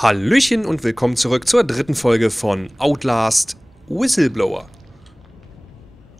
Hallöchen und willkommen zurück zur dritten Folge von Outlast Whistleblower.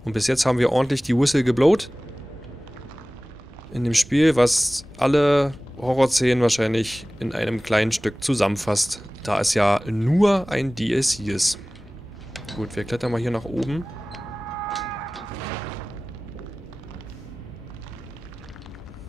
Und bis jetzt haben wir ordentlich die Whistle geblowt. In dem Spiel, was alle Horrorszenen wahrscheinlich in einem kleinen Stück zusammenfasst, da es ja nur ein DLC ist. Gut, wir klettern mal hier nach oben.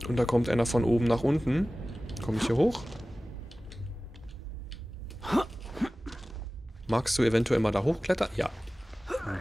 Und da kommt einer von oben nach unten. Komme ich hier hoch? Magst du eventuell mal da hochklettern? Ja.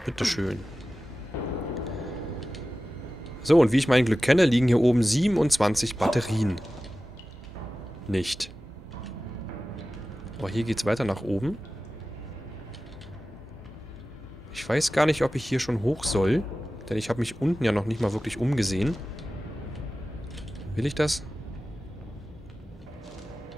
Bitteschön. So, und wie ich mein Glück kenne, liegen hier oben 27 Batterien. Nicht. Aber hier geht's weiter nach oben. Ich weiß gar nicht, ob ich hier schon hoch soll. Denn ich habe mich unten ja noch nicht mal wirklich umgesehen. Will ich das?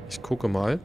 Ich gucke mal.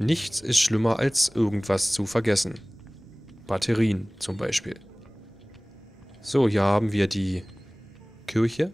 Nichts ist schlimmer als irgendwas zu vergessen. Batterien zum Beispiel. So, hier haben wir die Kirche.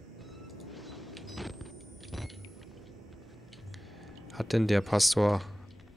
Hat denn der Pastor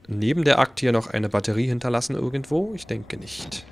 neben der Akte hier noch eine Batterie hinterlassen irgendwo? Ich denke nicht.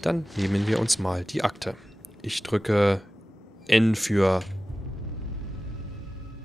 Dann nehmen wir uns mal die Akte. Ich drücke N für...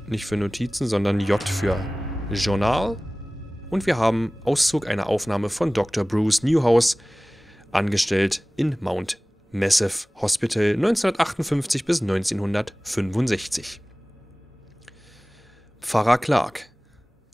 Nicht für Notizen, sondern J für Journal. Und wir haben Auszug einer Aufnahme von Dr. Bruce Newhouse, angestellt in Mount Massive Hospital 1958 bis 1965. Pfarrer Clark.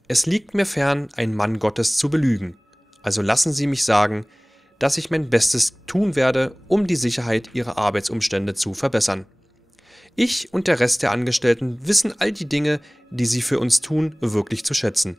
Es liegt mir fern, ein Mann Gottes zu belügen. Also lassen Sie mich sagen, dass ich mein Bestes tun werde, um die Sicherheit Ihrer Arbeitsumstände zu verbessern. Ich und der Rest der Angestellten wissen all die Dinge, die Sie für uns tun, wirklich zu schätzen.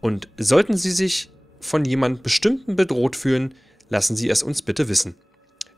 Und sollten Sie sich von jemand Bestimmten bedroht fühlen, lassen Sie es uns bitte wissen.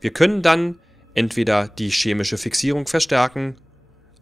Wir können dann entweder die chemische Fixierung verstärken,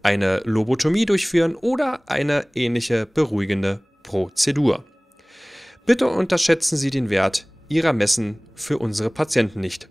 eine Lobotomie durchführen oder eine ähnliche beruhigende Prozedur. Bitte unterschätzen Sie den Wert Ihrer Messen für unsere Patienten nicht.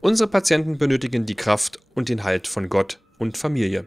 Unsere Patienten benötigen die Kraft und den Halt von Gott und Familie.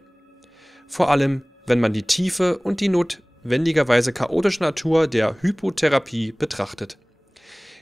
Vor allem, wenn man die Tiefe und die Not wendigerweise chaotische Natur der Hypotherapie betrachtet.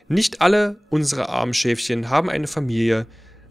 Nicht alle unsere armen Schäfchen haben eine Familie,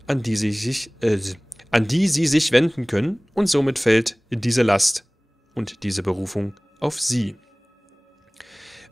an die sie sich, äh, an die sie sich wenden können, und somit fällt diese Last und diese Berufung auf sie.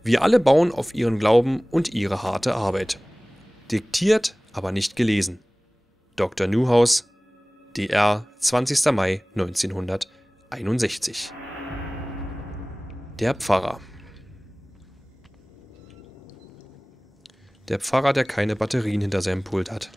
Wir alle bauen auf ihren Glauben und ihre harte Arbeit. Diktiert, aber nicht gelesen. Dr. Newhouse, DR, 20. Mai 1961 der Pfarrer. Der Pfarrer, der keine Batterien hinter seinem Pult hat.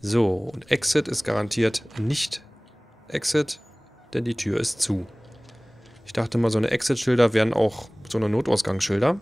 So, und Exit ist garantiert nicht Exit, denn die Tür ist zu. Ich dachte mal, so eine Exit-Schilder wären auch so eine Notausgangsschilder.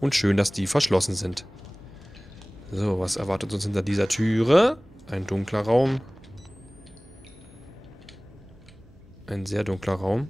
Und schön, dass die verschlossen sind. So, was erwartet uns hinter dieser Türe? Ein dunkler Raum. Ein sehr dunkler Raum.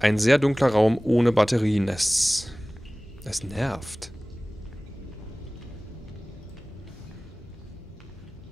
Ein sehr dunkler Raum ohne Batterien. Es, es nervt.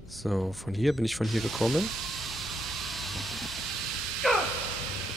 So, von hier bin ich von hier gekommen.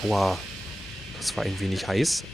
Wow. Das war ein wenig heiß.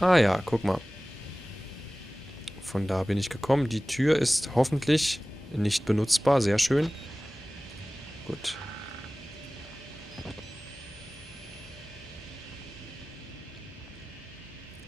Ah ja, guck mal. Von da bin ich gekommen. Die Tür ist hoffentlich nicht benutzbar. Sehr schön. Gut.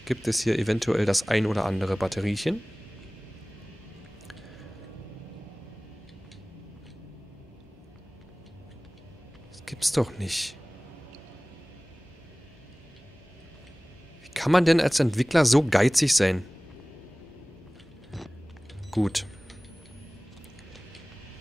Gibt es hier eventuell das ein oder andere Batteriechen. Das gibt's doch nicht. Wie kann man denn als Entwickler so geizig sein? Gut.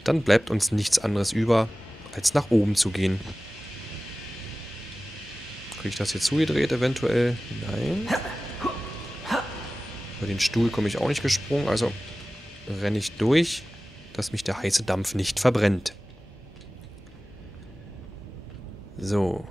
Dann bleibt uns nichts anderes über, als nach oben zu gehen. Kriege ich das hier zugedreht eventuell? Nein. Über den Stuhl komme ich auch nicht gesprungen, also renne ich durch, dass mich der heiße Dampf nicht verbrennt. So.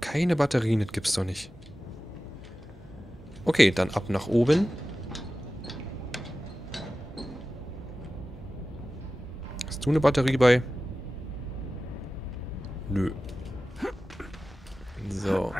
Keine Batterien, das gibt's doch nicht. Okay, dann ab nach oben. Hast du eine Batterie bei? Nö. So.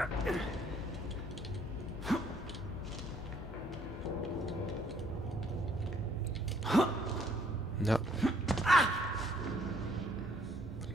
Na.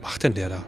Was macht denn der da?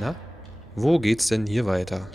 Na? Wo geht's denn hier weiter?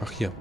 Ach, hier.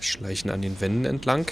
Schleichen an den Wänden entlang.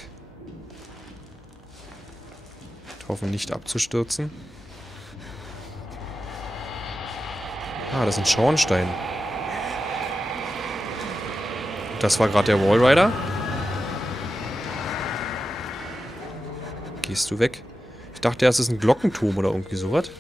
Hoffen nicht abzustürzen. Ah, das ist ein Schornstein. Das war gerade der Wallrider. Gehst du weg? Ich dachte, das ist ein Glockenturm oder irgendwie sowas.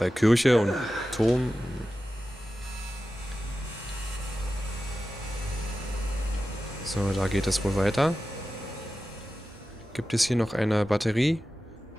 Bei Kirche und Turm. So, da geht es wohl weiter. Gibt es hier noch eine Batterie?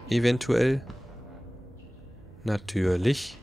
Eventuell? Natürlich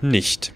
nicht.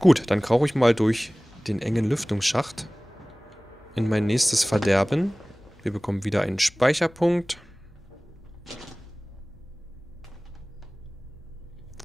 Gut, dann krauche ich mal durch den engen Lüftungsschacht in mein nächstes Verderben. Wir bekommen wieder einen Speicherpunkt.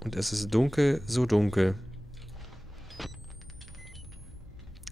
Und es ist dunkel, so dunkel.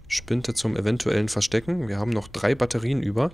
Spinte zum eventuellen Verstecken. Wir haben noch drei Batterien über.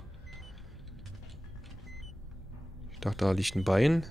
Ich dachte, da liegt ein Bein.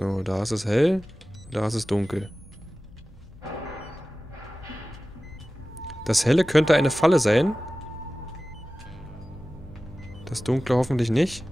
So, da ist es hell. Da ist es dunkel. Das helle könnte eine Falle sein. Das dunkle hoffentlich nicht.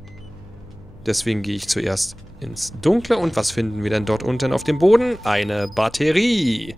Deswegen gehe ich zuerst ins Dunkle. Und was finden wir denn dort unten auf dem Boden? Eine Batterie.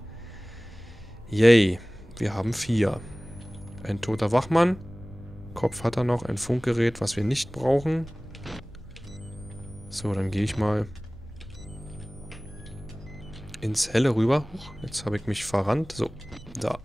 Yay. Wir haben vier. Ein toter Wachmann. Kopf hat er noch. Ein Funkgerät, was wir nicht brauchen. So, dann gehe ich mal ins Helle rüber. Jetzt habe ich mich verrannt. So, da.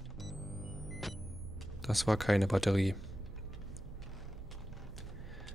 Das war keine Batterie.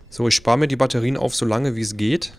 So, ich spare mir die Batterien auf, so lange wie es geht.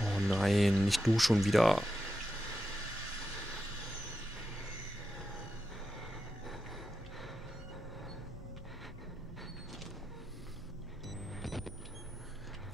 Oh nein, nicht du schon wieder.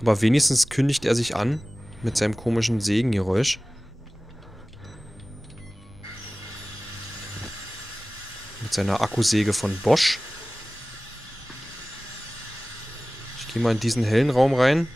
Aber wenigstens kündigt er sich an mit seinem komischen Sägengeräusch. Mit seiner Akkusäge von Bosch. Ich gehe mal in diesen hellen Raum rein.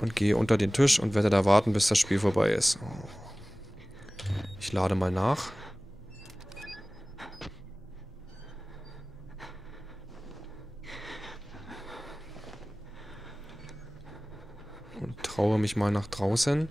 Und gehe unter den Tisch und werde da warten, bis das Spiel vorbei ist. Ich lade mal nach. Und traue mich mal nach draußen.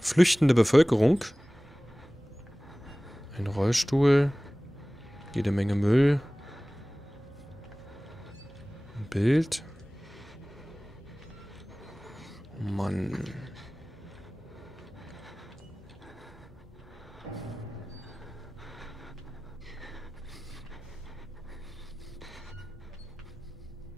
Flüchtende Bevölkerung. Ein Rollstuhl. Jede Menge Müll. Bild. Mann.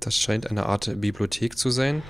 Das scheint eine Art Bibliothek zu sein.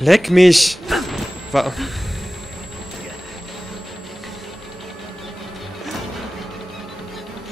Leck mich! Wa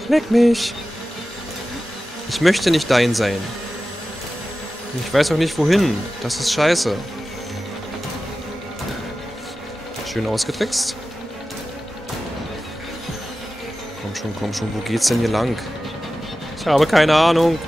Leck mich! Ich möchte nicht dein sein. Ich weiß auch nicht wohin. Das ist scheiße. Schön ausgetrickst. Komm schon, komm schon. Wo geht's denn hier lang? Ich habe keine Ahnung.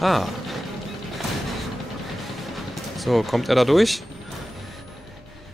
Ah. So, kommt er da durch?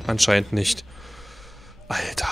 Anscheinend nicht. Alter.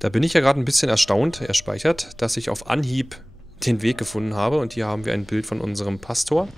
Da bin ich ja gerade ein bisschen erstaunt, er speichert, dass ich auf Anhieb den Weg gefunden habe. Und hier haben wir ein Bild von unserem Pastor,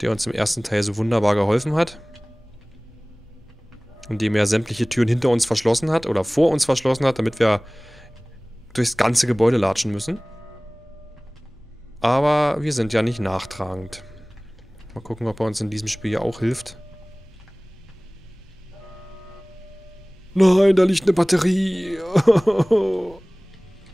der uns im ersten Teil so wunderbar geholfen hat. Indem er sämtliche Türen hinter uns verschlossen hat oder vor uns verschlossen hat, damit wir durchs ganze Gebäude latschen müssen. Aber wir sind ja nicht nachtragend. Mal gucken, ob er uns in diesem Spiel ja auch hilft. Nein, da liegt eine Batterie.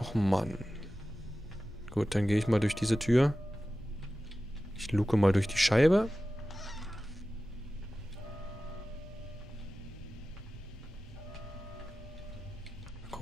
Och Mann. Gut, dann gehe ich mal durch diese Tür. Ich luke mal durch die Scheibe.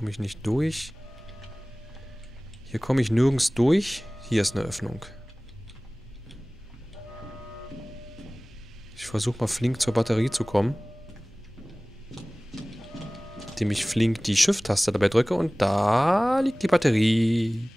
Komme ich nicht durch. Hier komme ich nirgends durch. Hier ist eine Öffnung. Ich versuche mal flink zur Batterie zu kommen. Indem ich flink die Shift-Taste dabei drücke und da liegt die Batterie.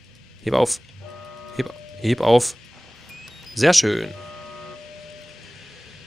Heb auf. Heb, heb auf. Sehr schön.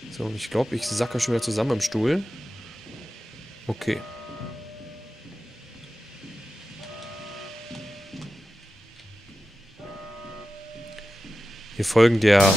So, ich glaube, ich sacke schon wieder zusammen im Stuhl. Okay. Wir folgen der...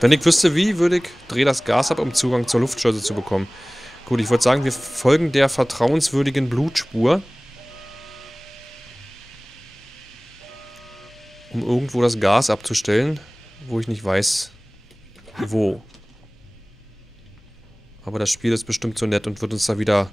Wenn ich wüsste wie, würde ich dreh das Gas ab, um Zugang zur Luftschleuse zu bekommen. Gut, ich würde sagen, wir folgen der vertrauenswürdigen Blutspur. Um irgendwo das Gas abzustellen, wo ich nicht weiß, wo. Aber das Spiel ist bestimmt so nett und wird uns da wieder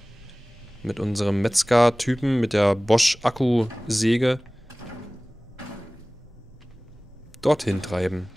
mit unserem Metzger-Typen, mit der Bosch-Akkusäge dorthin treiben.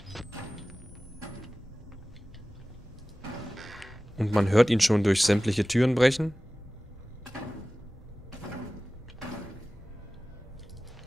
Und man hört ihn schon durch sämtliche Türen brechen.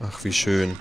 Ach, wie schön.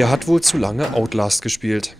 Der hat wohl zu lange Outlast gespielt.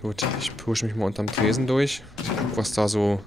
Gut, ich push mich mal unterm Tresen durch. Ich guck, was da so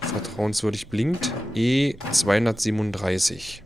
vertrauenswürdig blinkt. E237.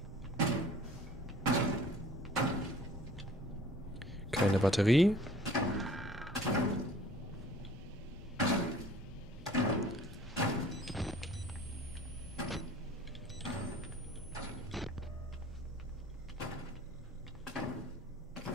Keine Batterie.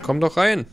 Komm doch rein.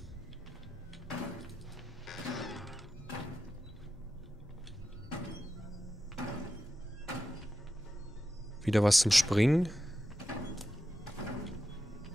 Wieder was zum Springen.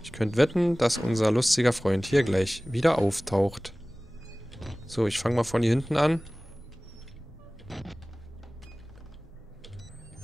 Ich könnte wetten, dass unser lustiger Freund hier gleich wieder auftaucht. So, ich fange mal von hier hinten an.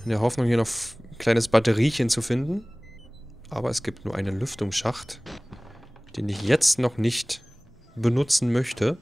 In der Hoffnung, hier noch ein kleines Batteriechen zu finden. Aber es gibt nur einen Lüftungsschacht, den ich jetzt noch nicht benutzen möchte.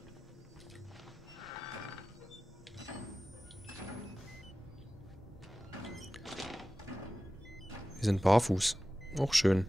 Sind barfuß. Auch schön.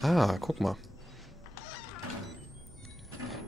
Ah, guck mal.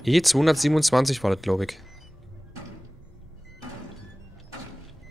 E227 war das, glaube ich.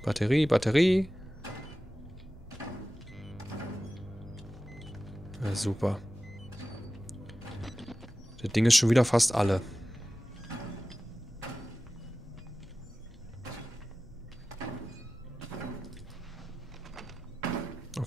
Batterie, Batterie. Ja, super. Das Ding ist schon wieder fast alle.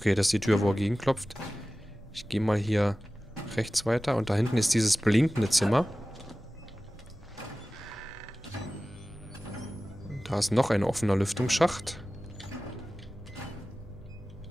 Okay, das ist die Tür, wo er gegenklopft. Ich gehe mal hier rechts weiter. Und da hinten ist dieses blinkende Zimmer. Und da ist noch ein offener Lüftungsschacht.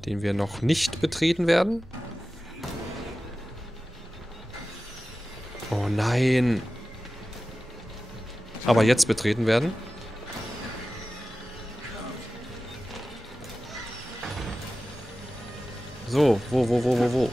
Den wir noch nicht betreten werden. Oh nein. Aber jetzt betreten werden. So, wo, wo, wo, wo, wo?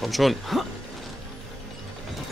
Komm schon.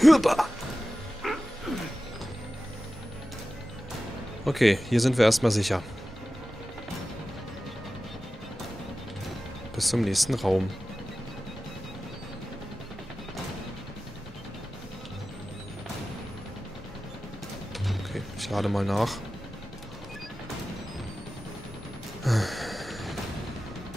Hörbar! Okay, hier sind wir erstmal sicher. Bis zum nächsten Raum. Okay, ich lade mal nach.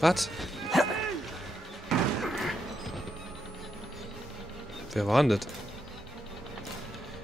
Was? Wer war denn das?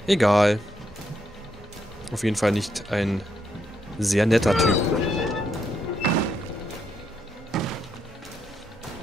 Egal. Auf jeden Fall nicht ein sehr netter Typ.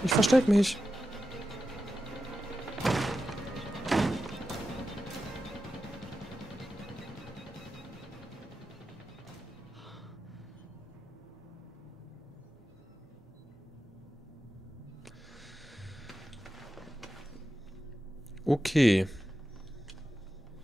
Ich versteck mich.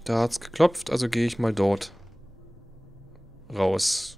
Da hat's geklopft, also gehe ich mal dort raus.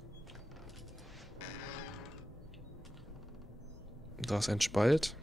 Da ist ein Spalt.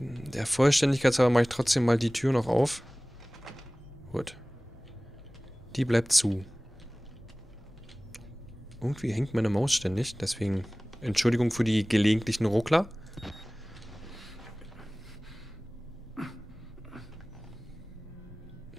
Der Vollständigkeit mache ich trotzdem mal die Tür noch auf. Gut. Die bleibt zu. Irgendwie hängt meine Maus ständig, deswegen Entschuldigung für die gelegentlichen Ruckler.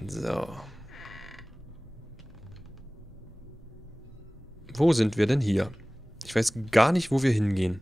So. Wo sind wir denn hier? Ich weiß gar nicht, wo wir hingehen.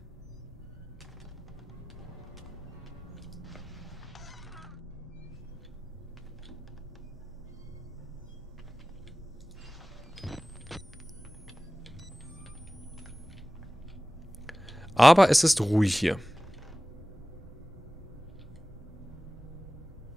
Aber es ist ruhig hier.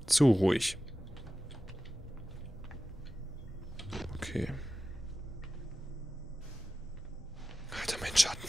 Zu ruhig. Okay. Alter, mein Schatten.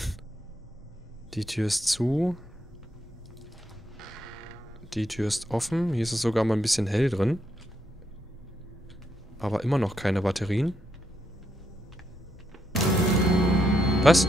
Die Tür ist zu. Die Tür ist offen. Hier ist es sogar mal ein bisschen hell drin. Aber immer noch keine Batterien. Was?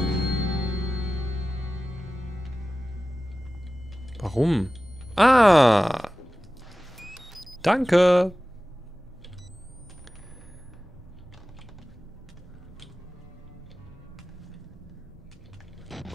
Warum? Ah! Danke!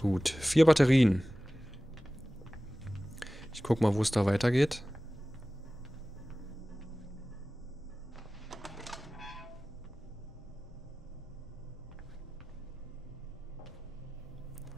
Gut, vier Batterien. Ich guck mal, wo es da weitergeht.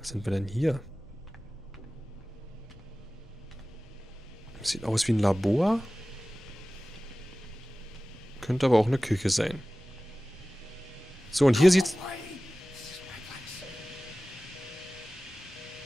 Was sind wir denn hier? Sieht aus wie ein Labor. Könnte aber auch eine Küche sein. So, und hier sieht's...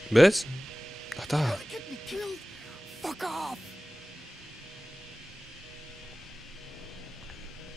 Was? Ach da.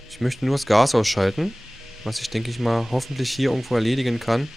Ich möchte nur das Gas ausschalten. Was ich, denke ich mal, hoffentlich hier irgendwo erledigen kann.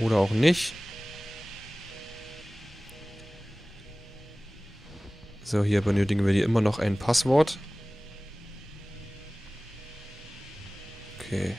Oder auch nicht. So, hier benötigen wir hier immer noch ein Passwort. Okay.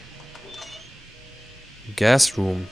Gas Room.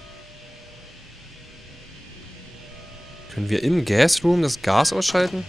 Können wir im Gas Room das Gas ausschalten?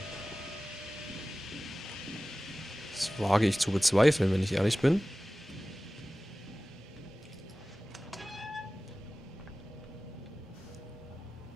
Das wage ich zu bezweifeln, wenn ich ehrlich bin.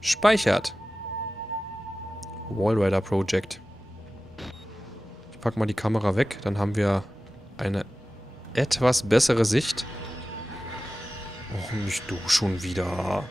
Speichert. Wallrider Project. Ich packe mal die Kamera weg, dann haben wir eine etwas bessere Sicht. Och, nicht du schon wieder.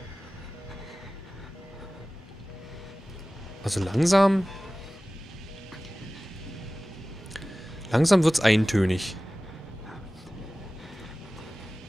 Also langsam... Langsam wird's eintönig.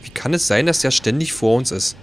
Wie kann es sein, dass der ständig vor uns ist?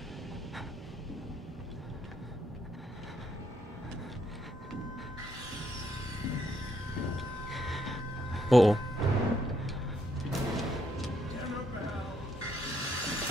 Oh oh.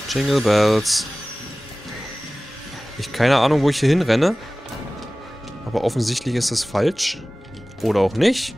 Jingle Bells. Ich keine Ahnung, wo ich hier hinrenne. Aber offensichtlich ist es falsch. Oder auch nicht.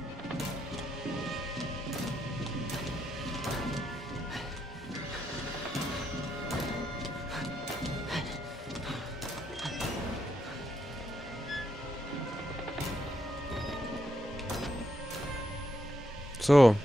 So.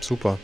super.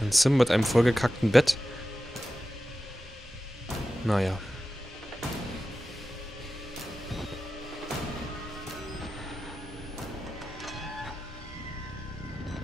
Ein Sim mit einem vollgekackten Bett. Naja.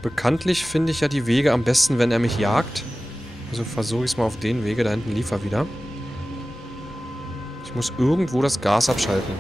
Bekanntlich finde ich ja die Wege am besten, wenn er mich jagt. Also versuche ich es mal auf den Wege. Da hinten lief er wieder. Ich muss irgendwo das Gas abschalten.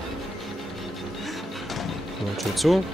So, Tür zu.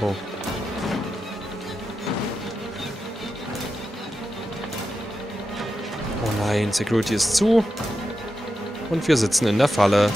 Oh. Oh nein, Security ist zu. Und wir sitzen in der Falle.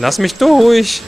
Lass mich durch.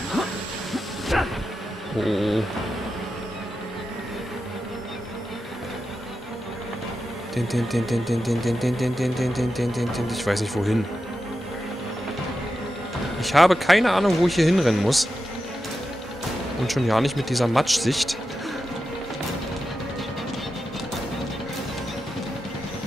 Oh. Ich weiß nicht wohin. Ich habe keine Ahnung, wo ich hier hinrennen muss. Und schon ja nicht mit dieser Matschsicht.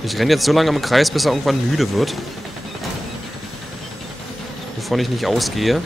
Ich renne jetzt so lange im Kreis, bis er irgendwann müde wird. Wovon ich nicht ausgehe.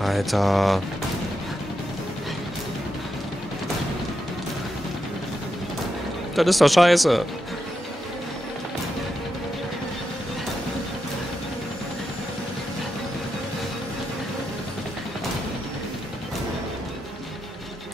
Alter. Das ist doch scheiße.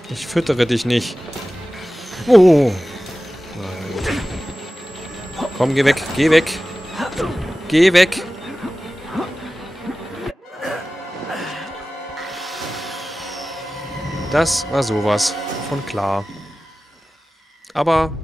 Ich füttere dich nicht. Oh. Komm, geh weg, geh weg. Geh weg. Das war sowas von klar. Aber,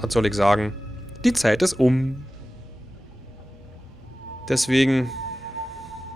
was soll ich sagen? Die Zeit ist um. Deswegen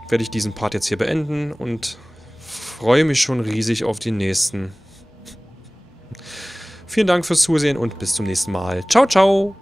werde ich diesen Part jetzt hier beenden und freue mich schon riesig auf die nächsten. Vielen Dank fürs Zusehen und bis zum nächsten Mal. Ciao, ciao!